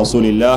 رسول الله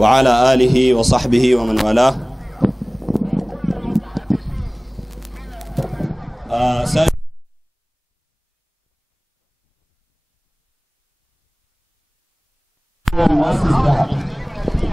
وعلى آله وصحبه ومن والاه. آه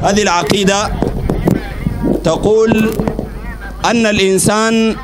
هذه العقيدة تقول أن الإنسان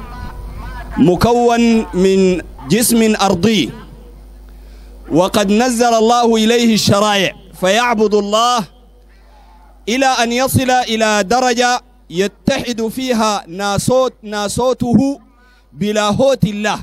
مكون من جسم أرضي وقد نزل الله إليه الشرائع. فيعبد الله إلى أن يصل إلى درجة يتحد فيها ناسوت ناسوته بلاهوت الله.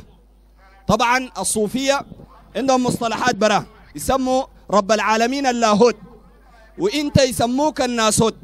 طبعا الصوفية عندهم مصطلحات براه يسموا رب العالمين اللاهوت. وانت يسموك الناسوت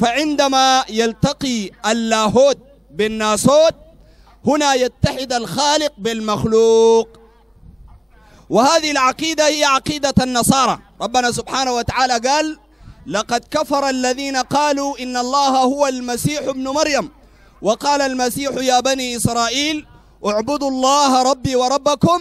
فعندما يلتقي اللاهوت بالناسوت هنا يتحد الخالق بالمخلوق. وهذه العقيدة هي عقيدة النصارى. ربنا سبحانه وتعالى قال لقد كفر الذين قالوا إن الله هو المسيح ابن مريم وقال المسيح يا بني إسرائيل اعبدوا الله ربي وربكم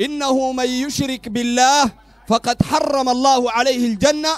إنه من يشرك بالله فقد حرم الله عليه الجنة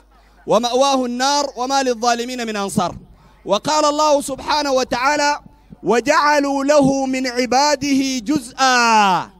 ومأواه النار وما للظالمين من أنصار وقال الله سبحانه وتعالى وجعلوا له من عباده جزءا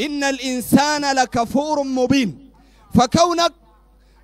إن الإنسان لكفور مبين. فكونك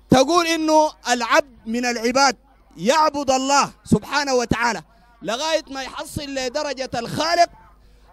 تقول إنه العبد من العباد يعبد الله سبحانه وتعالى لغاية ما يحصل لدرجة الخالق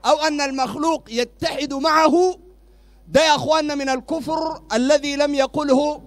أو أن المخلوق يتحد معه ده يا أخواننا من الكفر الذي لم يقله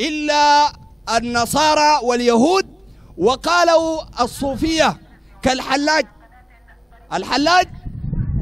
إلا النصارى واليهود وقالوا الصوفية كالحلاج. الحلاج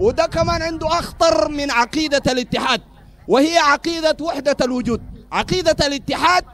وده كمان عنده أخطر من عقيدة الاتحاد وهي عقيدة وحدة الوجود. عقيدة الاتحاد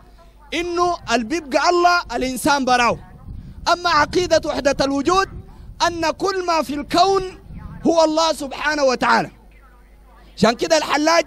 إنه اللي بيبقى الله الإنسان براو أما عقيدة وحدة الوجود أن كل ما في الكون هو الله سبحانه وتعالى. عشان كده الحلاج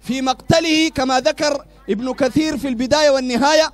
في مقتله كما ذكر ابن كثير في البداية والنهاية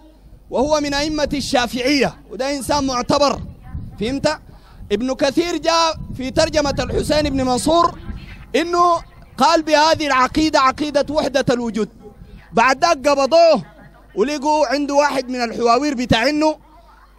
وهو من أئمة الشافعية. وده إنسان معتبر. فهمت؟ ابن كثير جاء في ترجمة الحسين بن منصور إنه قال بهذه العقيدة عقيدة وحدة الوجود. بعد ذاك قبضوه ولقوا عنده واحد من الحواوير بتاعنه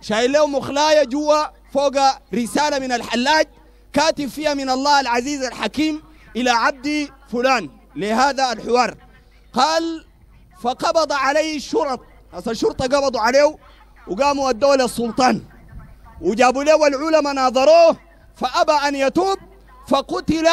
شايل له مخلاية جوا فوق رسالة من الحلاج كاتب فيها من الله العزيز الحكيم إلى عبد فلان لهذا الحوار. قال فقبض عليه الشرط الشرطة قبضوا عليه وقاموا ودوه للسلطان. وجابوا له العلماء ناظروه فأبى أن يتوب فقتل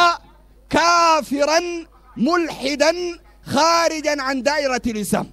كافرا ملحدا خارجا عن دائرة الإسلام.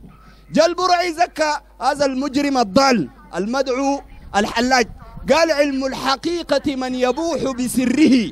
جاء البرعي زكى هذا المجرم الضال المدعو الحلاج. قال علم الحقيقة من يبوح بسره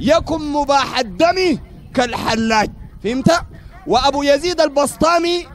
يكن مباح الدم كالحلاج. فهمت؟ وأبو يزيد البسطامي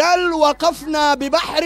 قال وقفنا ببحر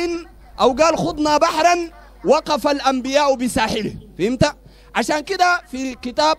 أو قال خضنا بحرا وقف الأنبياء بساحله. فهمت؟ عشان كده في كتاب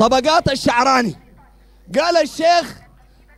طبقات الشعراني. قال الشيخ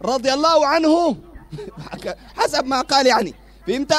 رضي الله عنه حسب ما قال يعني. فهمت؟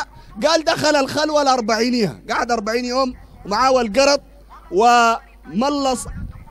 قال دخل الخلوة الأربعينية. قعد أربعين يوم ومعاه القرط وملص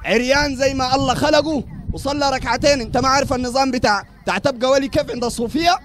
عريان زي ما الله خلقه وصلى ركعتين. انت ما عارف النظام بتاع بتاع ولي كيف عند الصوفية؟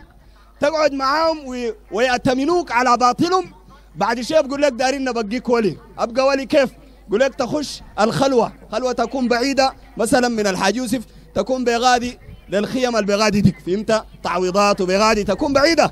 تقعد معاهم وي- ويأتمنوك على باطلهم. بعد شيء بقول لك دارين نبقيك ولي أبقى ولي كيف؟ يقول لك تخش الخلوة. خلوة تكون بعيدة مثلا من الحاج يوسف تكون بغادي للخيم البغادي ديك. فهمت؟ تعويضات وبغادي تكون بعيدة.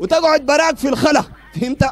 وتقعد براك في الخلا. فهمت؟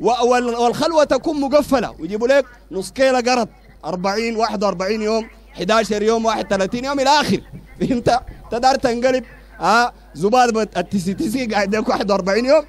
و- وال- والخلوة تكون مقفلة. ويجيبوا لك نص كيلة قرض 40 41 يوم 11 يوم 31 يوم إلى اخر فهمت؟ تقدر تنقلب. ها زباد التسي تسي قاعد لك 41 يوم.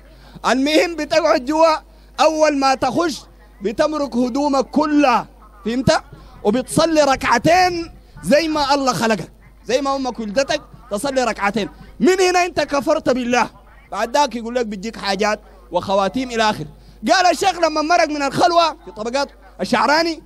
المهم بتقعد جوا أول ما تخش بتمرك هدومك كلها. فهمت؟ وبتصلي ركعتين زي ما الله خلقك. زي ما أمك ولدتك تصلي ركعتين. من هنا أنت كفرت بالله. بعد ذاك يقول لك بيديك حاجات وخواتيم إلى اخره قال الشيخ لما مرق من الخلوة في طبقات الشعراني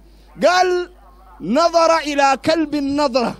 قال نظر إلى كلب النظره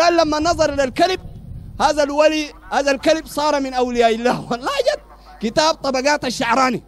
قال لما نظر إلى الكلب هذا الولي هذا الكلب صار من أولياء الله. والله جد كتاب طبقات الشعراني.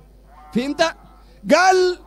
فهمت؟ قال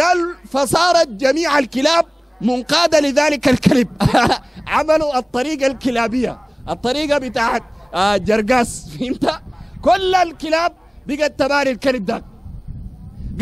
قال فصارت جميع الكلاب منقادة لذلك الكلب. عملوا الطريقة الكلابية. الطريقة بتاعت آه، جرقاس فهمت؟ كل الكلاب بقت تباري الكلب ده.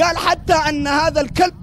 قال حتى أن هذا الكلب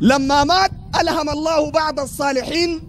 لما مات ألهم الله بعض الصالحين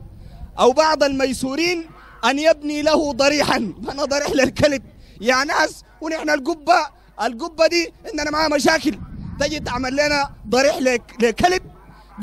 أو بعض الميسورين أن يبني له ضريحا. بنى ضريح للكلب؟ يا ناس ونحن القبة القبة دي إننا معها مشاكل. تجي تعمل لنا ضريح لكلب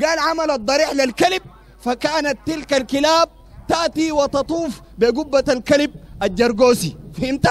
قال عمل الضريح للكلب فكانت تلك الكلاب تأتي وتطوف بقبة الكلب الجرقوسي فهمت؟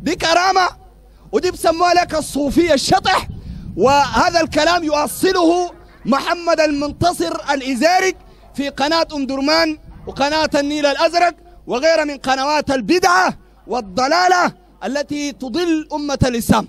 دي كرامة ودي بسموها لك الصوفية الشطح. وهذا الكلام يؤصله محمد المنتصر الإزارق في قناة أم درمان وقناة النيل الأزرق وغيرها من قنوات البدعة والضلالة التي تضل أمة الإسلام.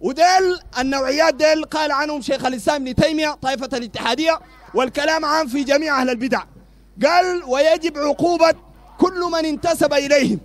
وديل النوعيات ديل قال عنهم شيخ الإسلام ابن تيمية طائفة الاتحادية والكلام عام في جميع أهل البدع. قال ويجب عقوبة كل من انتسب إليهم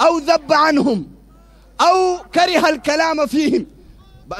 أو ذب عنهم أو كره الكلام فيهم.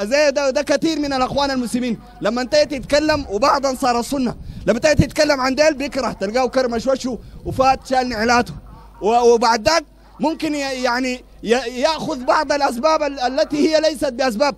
زي ده, ده كثير من الأخوان المسلمين. لما انت تتكلم وبعض أنصار السنة. لما انت تتكلم عن ديل بيكره تلقاه كرمش وشه وفات شال نعلاته. وبعد ذاك ممكن يعني ياخذ بعض الاسباب التي هي ليست باسباب.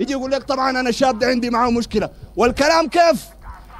يجي يقول لك طبعا أنا الشاب ده عندي معه مشكلة. والكلام كيف؟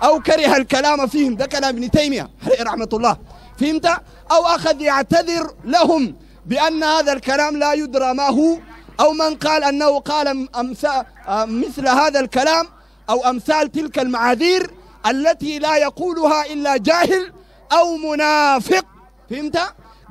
أو كره الكلام فيهم. ده كلام ابن تيمية رحمة الله. فهمت؟ أو أخذ يعتذر لهم بأن هذا الكلام لا يدرى ما هو. أو من قال أنه قال امثال مثل هذا الكلام أو أمثال تلك المعاذير التي لا يقولها إلا جاهل أو منافق. فهمت؟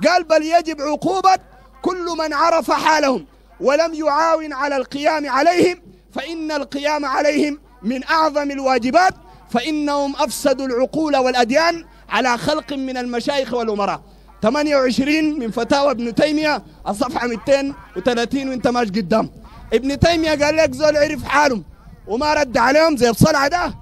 قال بل يجب عقوبة كل من عرف حالهم ولم يعاون على القيام عليهم فإن القيام عليهم من أعظم الواجبات فإنهم أفسدوا العقول والأديان على خلق من المشايخ والأمراء. 28 من فتاوى ابن تيمية الصفحة 230 وانت ماشي قدام. ابن تيمية قال لك زول عرف حالهم وما رد عليهم زي الصلعة ده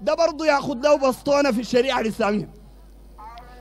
ده برضه ياخذ له بسطونة في الشريعة الإسلامية.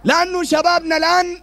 لأنه شبابنا الآن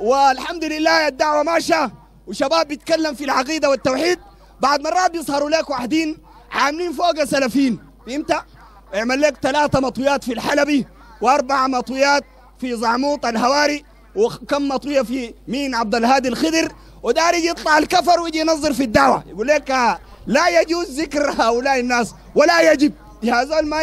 والحمد لله الدعوة ماشية وشباب بيتكلم في العقيدة والتوحيد. بعد مرات بيظهروا لك واحدين عاملين فوق سلفين فهمت؟ يعمل لك ثلاثة مطويات في الحلبي وأربع مطويات في زعموط الهواري وكم مطوية في مين؟ عبد الهادي الخضر ودار يجي يطلع الكفر ويجي ينظر في الدعوة. يقول لك لا يجوز ذكر هؤلاء الناس ولا يجب. يا زول ما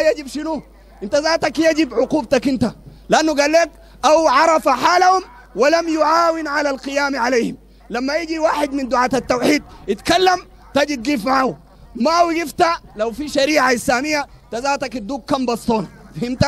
يجب شنو؟ انت ذاتك يجب عقوبتك انت. لأنه قال لك أو عرف حالهم ولم يعاون على القيام عليهم. لما يجي واحد من دعاة التوحيد يتكلم تجي تقيف معه. ما وقفت لو في شريعة إسلامية تذاتك تدوك كم بسطون. فهمت؟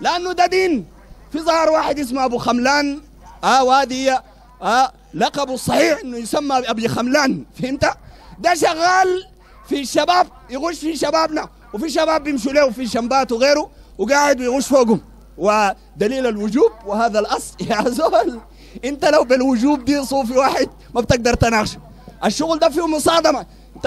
لأنه ده دين. في ظهر واحد اسمه أبو خملان. آه وهذه آه لقبه الصحيح إنه يسمى أبي خملان. فهمت؟ ده شغال في الشباب يغش في شبابنا. وفي شباب بيمشوا له في شمبات وغيره وقاعد ويغش فوقهم. ودليل الوجوب وهذا الأصل. يا زول. انت لو بالوجوب دي صوفي واحد ما بتقدر تناقشه الشغل ده فيه مصادمة. انت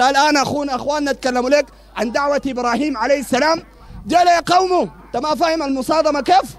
الآن أخونا أخواننا تكلموا لك عن دعوة إبراهيم عليه السلام. جاء قومه؟ انت ما فاهم المصادمة كيف؟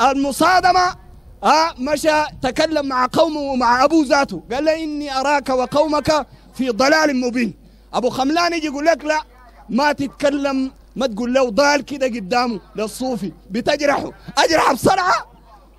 المصادمة آه مشى تكلم مع قومه ومع أبوه ذاته. قال له إني أراك وقومك في ضلال مبين. أبو خملان يجي يقول لك لا ما تتكلم ما تقول له ضال كده قدامه للصوفي. بتجرحه. أجرح بسرعة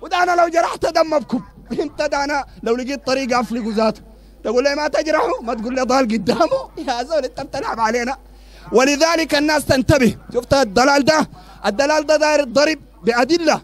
وده أنا لو جرحت دم بكب انت أنا لو لقيت طريقة أفلقه ذاته تقول لي ما تجرحه ما تقول لي ضال قدامه؟ يا زول انت بتلعب علينا. ولذلك الناس تنتبه. شفت الدلال ده؟ الدلال ده داير الضرب بأدلة.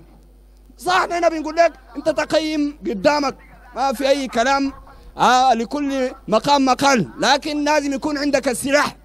صح إحنا بنقول لك انت تقيم قدامك. ما في أي كلام. آه لكل مقام مقال. لكن لازم يكون عندك السلاح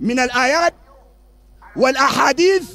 من الآيات والأحاديث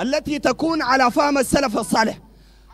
التي تكون على فهم السلف الصالح.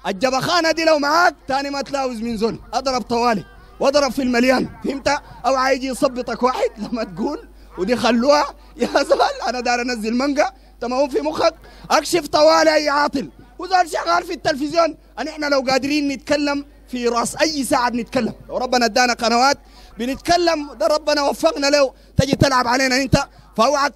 الجبخانة دي لو معاك تاني ما تلاوز من زول. أضرب طوالي وأضرب في المليان. فهمت؟ أو عايز يصبطك واحد لما تقول ودي خلوها. يا زول أنا دار أنزل منقى تمام في مخك. أكشف طوالي أي عاطل. وزول شغال في التلفزيون. ان إحنا لو قادرين نتكلم في راس أي ساعة بنتكلم. لو ربنا ادانا قنوات بنتكلم ده ربنا وفقنا له. تجي تلعب علينا أنت. فأوعك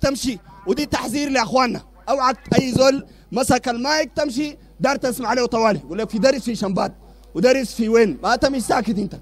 تمشي. ودي تحذير لأخواننا. أوعك أي زول مسك المايك تمشي. دار تسمع له طوالي يقول لك في درس في شمبات ودرس في وين؟ ما تمشي ساكت أنت.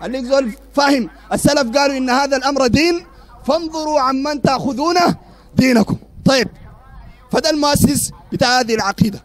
خليك زول فاهم. السلف قالوا إن هذا الأمر دين فانظروا عمن تاخذونه دينكم. طيب فده المؤسس بتاع هذه العقيدة.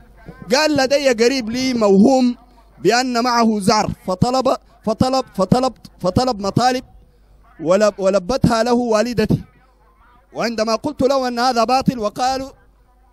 قال لدي قريب لي موهوم بأن معه زعر فطلب فطلب فطلب فطلب مطالب ولب ولبتها له والدتي. وعندما قلت له أن هذا باطل وقالوا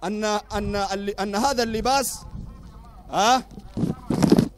أن أن أن هذا اللباس ها؟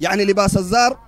يعني لباس الزار.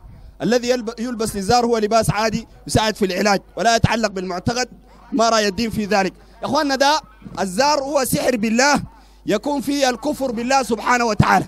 الذي يلبس للزار هو لباس عادي يساعد في العلاج ولا يتعلق بالمعتقد. ما رأي الدين في ذلك. يا إخواننا ده الزار هو سحر بالله يكون فيه الكفر بالله سبحانه وتعالى.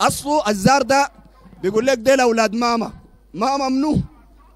أصله الزار ده بيقول لك ديل أولاد ماما. ماما منو؟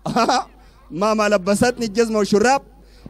ماما لبستني الجزمة والشراب.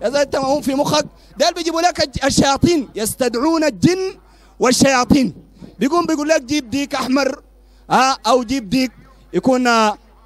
اذا أنت مهم في مخك؟ ديل بيجيبوا لك الشياطين يستدعون الجن والشياطين. بيقوم بيقول لك جيب ديك أحمر. ها أو جيب ديك يكون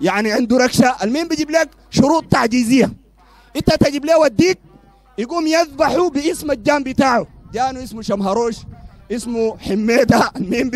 يعني عنده ركشه المين بيجيب لك شروط تعجيزية. إنت تجيب له وديك يقوم يذبحوا باسم الجان بتاعه. جانه اسمه شمهروش اسمه حميدة. المين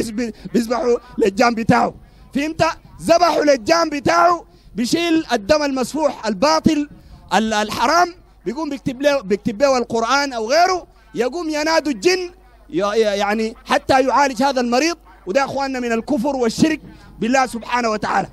بيذبحوا للجان بتاعه. فهمت؟ ذبحوا للجان بتاعه بيشيل الدم المسفوح الباطل الحرام. بيقوم بيكتب له بيكتب له القرآن أو غيره. يقوم ينادوا الجن يعني حتى يعالج هذا المريض. وده اخواننا من الكفر والشرك بالله سبحانه وتعالى.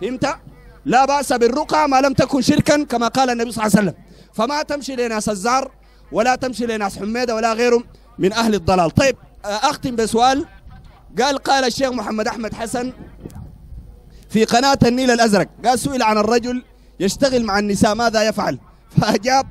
فهمت؟ لا بأس بالرقى ما لم تكن شركا كما قال النبي صلى الله عليه وسلم. فما تمشي لناس الزار ولا تمشي لناس حميدة ولا غيرهم من أهل الضلال. طيب أختم بسؤال. قال قال الشيخ محمد أحمد حسن في قناة النيل الأزرق قال سئل عن الرجل يشتغل مع النساء ماذا يفعل؟ فأجاب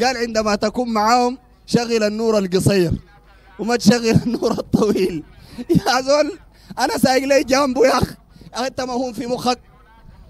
قال عندما تكون معاهم شغل النور القصير وما تشغل النور الطويل. يا زول أنا سايق لي جنبه يا اخ أنت ما هو في مخك.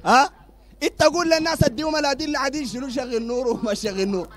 ها؟ إنت تقول للناس أديهم الأدلة عادي شنو شغل نور وما شغل نور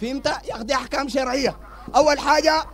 فهمت؟ يا أخي دي أحكام شرعية. أول حاجة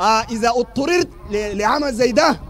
آه إذا اضطررت لعمل زي ده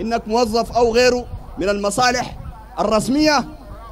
إنك موظف أو غيره من المصالح الرسمية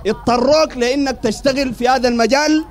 اضطروك لإنك تشتغل في هذا المجال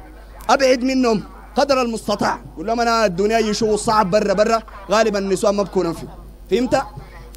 أبعد منهم قدر المستطاع. قول لهم أنا الدنيا يشوفوا صعب برا برا. غالبا النسوان ما بكونوا فيه. فهمت؟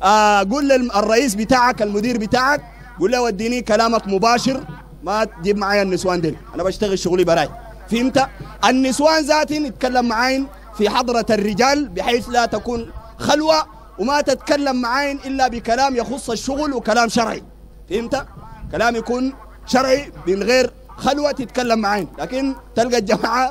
آه قول للرئيس بتاعك المدير بتاعك قول له وديني كلامك مباشر ما تجيب معايا النسوان ديل. أنا بشتغل شغلي براي. فهمت؟ النسوان ذاتي نتكلم معاين في حضرة الرجال بحيث لا تكون خلوة وما تتكلم معاين إلا بكلام يخص الشغل وكلام شرعي. فهمت؟ كلام يكون شرعي من غير خلوة تتكلم معاين. لكن تلقى الجماعة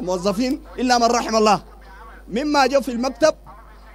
موظفين إلا من رحم الله. مما جو في المكتب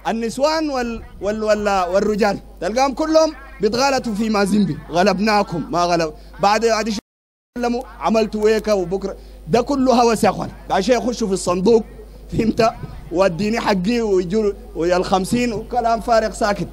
النسوان وال وال وال والرجال. تلقاهم كلهم بيتغلطوا في مازيمبي غلبناكم ما غلب. بعد بعد يتكلموا عملتوا ويكا وبكرة. ده كله هوس يا أخوان. عشان يخشوا في الصندوق فهمت؟ واديني حقي ويجوا ويا الخمسين وكلام فارغ ساكت.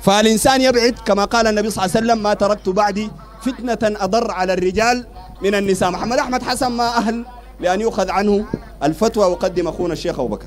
فالإنسان يبعد كما قال النبي صلى الله عليه وسلم ما تركت بعدي فتنة أضر على الرجال من النساء. محمد أحمد حسن ما أهل لأن يؤخذ عنه الفتوى وقدم أخونا الشيخ أبو بكر.